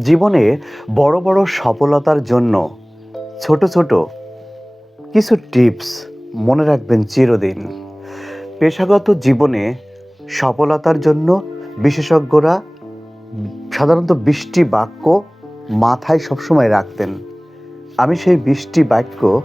জীবনে বড় বড় সফলতার জন্য ছোট ছোট কিছু টিপস মনে রাখবেন চিরদিন। পেশাগত জীবনে সফলতার জন্য বিশেষজ্ঞরা সাধারণত বৃষ্টি বাক্য মাথায় সবসময় রাখতেন। আমি সেই বৃষ্টি বাক্য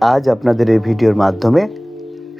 আজ আপনাদের এই ভিডিওর মাধ্যমে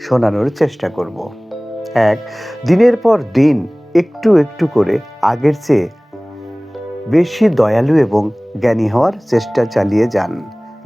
শোনানোর চেষ্টা করব। এক, দিনের পর দিন একটু একটু করে আগের চেয়ে বেশি দয়ালু এবং জ্ঞানী হওয়ার চেষ্টা চালিয়ে যান।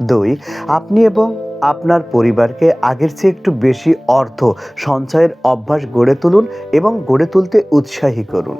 দুই, আপনি এবং আপনার পরিবারকে আগের চেয়ে একটু বেশি অর্থ, সঞ্চয়ের অভ্যাস গড়ে তুলুন এবং গড়ে তুলতে উৎসাহী করুন।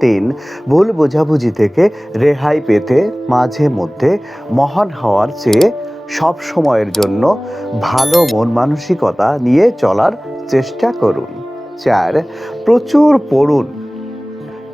তিন, ভুল বোঝাবুঝি থেকে রেহাই পেতে মাঝে মধ্যে মহান হওয়ার চেয়ে সব সময়ের জন্য ভালো মন মানসিকতা নিয়ে চলার চেষ্টা করুন। চার, প্রচুর পড়ুন।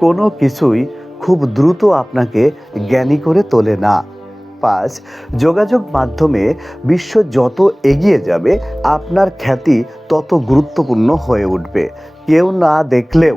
কোনো কিছুই খুব দ্রুত আপনাকে জ্ঞানী করে তোলে না। পাঁচ যোগাযোগ মাধ্যমে বিশ্ব যত এগিয়ে যাবে, আপনার খ্যাতি তত গুরুত্বপূর্ণ হয়ে উঠবে। কেউ না দেখলেও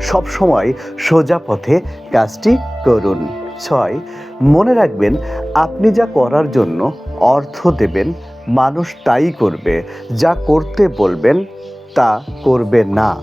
সবসময় সোজা পথে কাজটি করুন। ছয়, মনে রাখবেন, আপনি যা করার জন্য অর্থ দেবেন, মানুষ তাই করবে, যা করতে বলবেন তা করবে না।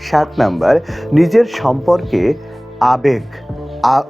সাত নাম্বার, নিজের সম্পর্কে আবেগ।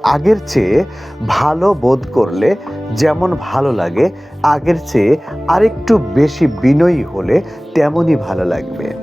আগের চেয়ে ভালো বোধ করলে যেমন ভালো লাগে, আগের চেয়ে আরেকটু বেশি বিনয়ী হলে তেমনই ভালো লাগবে।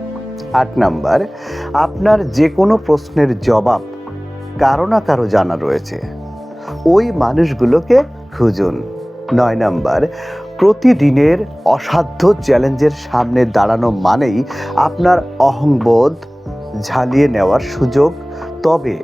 আট নাম্বার, আপনার যে কোনো প্রশ্নের জবাব কারও না কারও জানা রয়েছে। ওই মানুষগুলোকে খুঁজুন। নয় নাম্বার, প্রতিদিনের অসাধ্য চ্যালেঞ্জের সামনে দাঁড়ানো মানেই আপনার অহংবোধ ঝালিয়ে নেওয়ার সুযোগ। তবে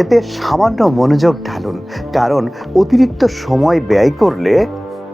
এতে সামান্য মনোযোগ ঢালুন, কারণ অতিরিক্ত সময় ব্যয় করলে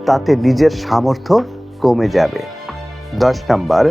তাতে নিজের সামর্থ্য কমে যাবে। দশ নম্বর,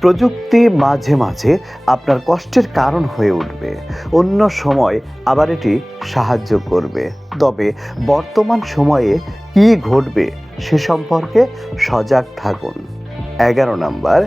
প্রযুক্তি মাঝে মাঝে আপনার কষ্টের কারণ হয়ে উঠবে। অন্য সময় আবার এটি সাহায্য করবে। তবে বর্তমান সময়ে কী ঘটবে সে সম্পর্কে সজাগ থাকুন। এগারো নাম্বার,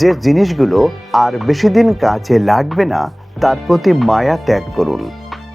যে জিনিসগুলো আর বেশি দিন কাজে লাগবে না তার প্রতি মায়া ত্যাগ করুন।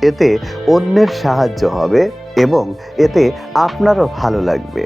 এতে অন্যের সাহায্য হবে এবং এতে আপনারও ভালো লাগবে।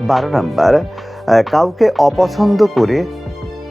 বারো নাম্বার কাউকে অপছন্দ করে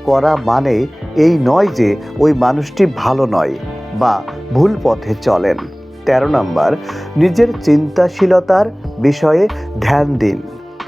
করা মানে এই নয় যে ওই মানুষটি ভালো নয় বা ভুল পথে চলেন। তেরো নাম্বার, নিজের চিন্তাশীলতার বিষয়ে ধ্যান দিন।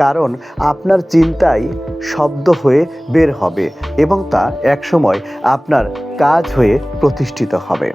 কারণ আপনার চিন্তাই শব্দ হয়ে বের হবে এবং তা একসময় আপনার কাজ হয়ে প্রতিষ্ঠিত হবে।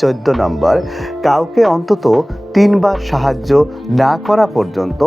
চোদ্দ নম্বর, কাউকে অন্তত তিনবার সাহায্য না করা পর্যন্ত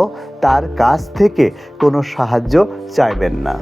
তার কাছ থেকে কোনো সাহায্য চাইবেন না।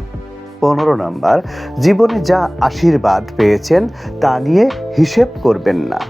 পনেরো নম্বর, জীবনে যা আশীর্বাদ পেয়েছেন তা নিয়ে হিসেব করবেন না।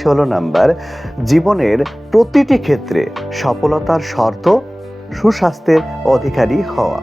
ষোলো নম্বর, জীবনের প্রতিটি ক্ষেত্রে সফলতার শর্ত সুস্বাস্থ্যের অধিকারী হওয়া।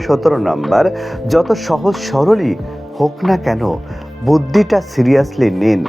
সতেরো নম্বর, যত সহজ সরলই হোক না কেন, বুদ্ধিটা সিরিয়াসলি নিন।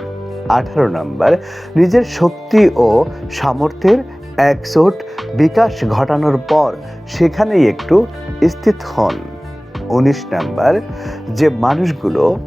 আঠারো নম্বর, নিজের শক্তি ও সামর্থ্যের একজোট বিকাশ ঘটানোর পর সেখানেই একটু স্থিত হন। উনিশ নাম্বার, যে মানুষগুলো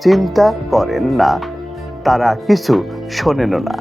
চিন্তা করেন না, তারা কিছু শোনেনও না।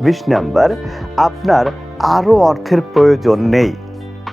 বিশ নাম্বার, আপনার আরও অর্থের প্রয়োজন নেই।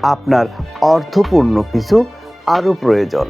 আপনার অর্থপূর্ণ কিছু আরও প্রয়োজন।